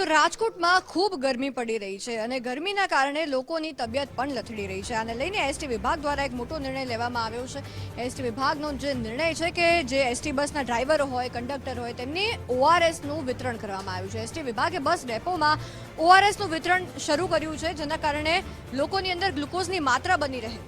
તો રાજકોટમાં ખૂબ ગરમી પડી રહી છે અને ગરમીના કારણે લોકોની તબિયત પણ લથડી રહી છે. આને લઈને એસટી વિભાગ દ્વારા એક મોટો નિર્ણય લેવામાં આવ્યો છે. એસટી વિભાગનો જે નિર્ણય છે કે જે એસટી બસના ડ્રાઈવરો હોય, કંડક્ટર હોય, તેમની ઓઆરએસનું વિતરણ કરવામાં આવ્યું છે. એસટી વિભાગે બસ ડેપોમાં ઓઆરએસનું વિતરણ શરૂ કર્યું છે, જેના કારણે લોકોની અંદર ગ્લુકોઝની માત્રા બની રહે.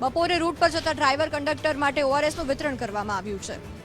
બપોરે રૂટ પર જતા ડ્રાઈવર, કંડક્ટર માટે ઓઆરએસનું વિતરણ કરવામાં આવ્યું છે.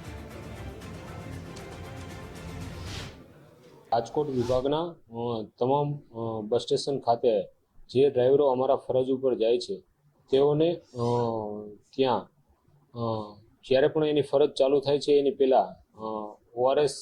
રાજકોટ વિભાગના તમામ બસ સ્ટેશન ખાતે જે ડ્રાઈવરો અમારા ફરજ ઉપર જાય છે, તેઓને ત્યાં જ્યારે પણ એની ફરજ ચાલુ થાય છે, એની પહેલાં ઓઆરએસ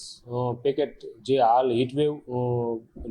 પેકેટ જે હાલ હીટવેવ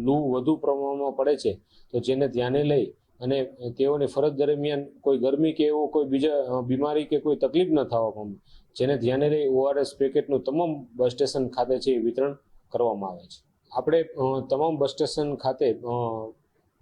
લૂ વધુ પ્રમાણમાં પડે છે, તો જેને ધ્યાને લઈ અને તેઓની ફરજ દરમિયાન કોઈ ગરમી કે એવો કોઈ બીજા બીમારી કે કોઈ તકલીફ ન થવા પામે, જેને ધ્યાને લઈ ઓઆરએસ પેકેટનું તમામ બસ સ્ટેશન ખાતે છે વિતરણ કરવામાં આવે છે. આપણે તમામ બસ સ્ટેશન ખાતે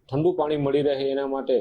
ઠંડુ પાણી મળી રહે એના માટે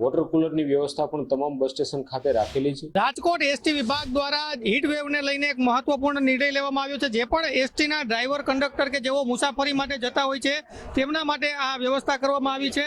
વોટર કુલરની વ્યવસ્થા પણ તમામ બસ સ્ટેશન ખાતે રાખેલી છે. રાજકોટ એસટી વિભાગ દ્વારા હીટ વેવને લઈને એક મહત્વપૂર્ણ નિર્ણય લેવામાં આવ્યો છે. જે પણ એસટીના ડ્રાઈવર, કંડક્ટર કે જેઓ મુસાફરી માટે જતા હોય છે, તેમના માટે આ વ્યવસ્થા કરવામાં આવી છે.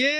જે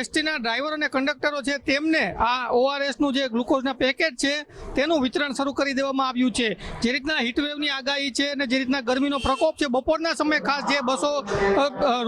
એસટીના ડ્રાઈવર અને કંડક્ટરો છે, તેમને આ ઓઆરએસનું જે ગ્લુકોઝના પેકેટ છે, તેનું વિતરણ શરૂ કરી દેવામાં આવ્યું છે. જે રીતના હીટ વેવની આગાહી છે અને જે રીતના ગરમીનો પ્રકોપ છે, બપોરના સમયે ખાસ જે બસો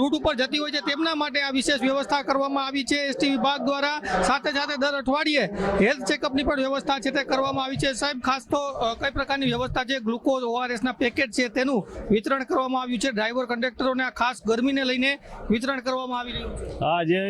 રૂટ ઉપર જતી હોય છે, તેમના માટે આ વિશેષ વ્યવસ્થા કરવામાં આવી છે એસટી વિભાગ દ્વારા. સાથે સાથે દર અઠવાડિયે હેલ્થ ચેકઅપની પણ વ્યવસ્થા છે તે કરવામાં આવી છે. સાહેબ, ખાસ તો કઈ પ્રકારની વ્યવસ્થા છે? ગ્લુકોઝ ઓઆરએસના પેકેટ છે તેનું વિતરણ કરવામાં આવ્યું છે. ડ્રાઈવર કંડક્ટરોને ખાસ ગરમીને લઈને વિતરણ કરવામાં આવી રહ્યું છે. આ જે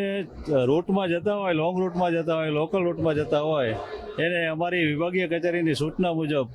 રૂટમાં જતા હોય લોંગ રૂટમાં જતા હોય લોકલ રૂટમાં જતા હોય, એને અમારી વિભાગીય કચેરીની સૂચના મુજબ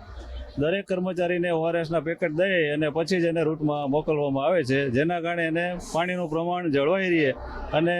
દરેક કર્મચારીને ઓઆરએસના પેકેટ દઈ અને પછી જ એને રૂટમાં મોકલવામાં આવે છે. જેના કારણે એને પાણીનું પ્રમાણ જળવાઈ રહે અને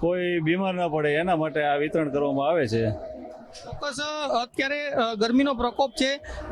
કોઈ બીમાર ના પડે, એના માટે આ વિતરણ કરવામાં આવે છે. ચોક્કસ, અત્યારે ગરમીનો પ્રકોપ છે.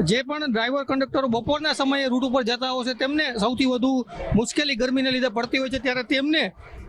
જે પણ ડ્રાઈવર, કંડક્ટરો બપોરના સમયે રૂટ ઉપર જતા હોય છે, તેમને સૌથી વધુ મુશ્કેલી ગરમીને લીધે પડતી હોય છે. ત્યારે તેમને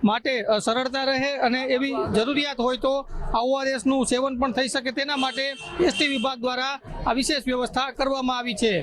માટે સરળતા રહે અને એવી જરૂરિયાત હોય તો ઓઆરએસનું સેવન પણ થઈ શકે. તેના માટે એસટી વિભાગ દ્વારા આ વિશેષ વ્યવસ્થા કરવામાં આવી છે.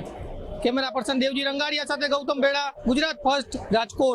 કેમેરા પર્સન દેવજી રંગારિયા સાથે ગૌતમ ભેડા ગુજરાત ફર્સ્ટ, રાજકોટ.